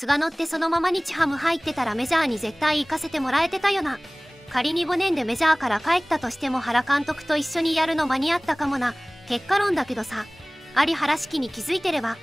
菅野ってそのまま日ハム入ってたらメジャーに絶対行かせてもらえてたよな。仮に5年でメジャーから帰ったとしても原監督と一緒にやるの間に合ったかもな。結果論だけどさ。有原式に気づいてれば。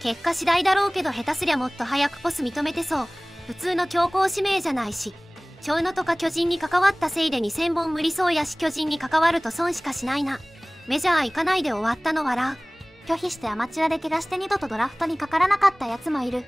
結果次第だろうけど下手すりゃもっと早くポス認めてそう。普通の強行指名じゃないし。長野とか巨人に関わったせいで2000本無理そうやし巨人に関わると損しかしないな。メジャー行かないで終わったの笑う。拒否してアマチュアで怪我して二度とドラフトにかからなかったやつもいる。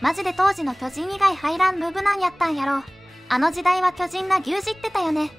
マジで当時の巨人以外入らんムーブなんやったんやろあの時代は巨人が牛耳ってたよね。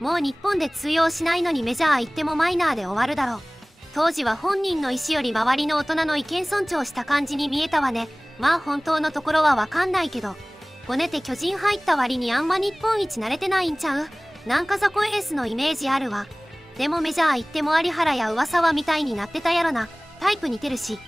もう日本で通用しないのにメジャー行ってもマイナーで終わるだろう。当時は本人の意思より周りの大人の意見尊重した感じに見えたわね。まあ本当のところはわかんないけど。ごねて巨人入った割にあんま日本一慣れてないんちゃう？なんか雑魚エースのイメージあるわ。でもメジャー行っても有原や噂はみたいになってたやろな。タイプ似てるし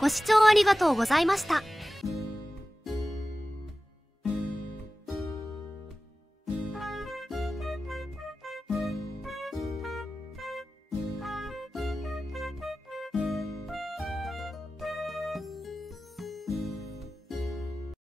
ご視聴ありがとうございました。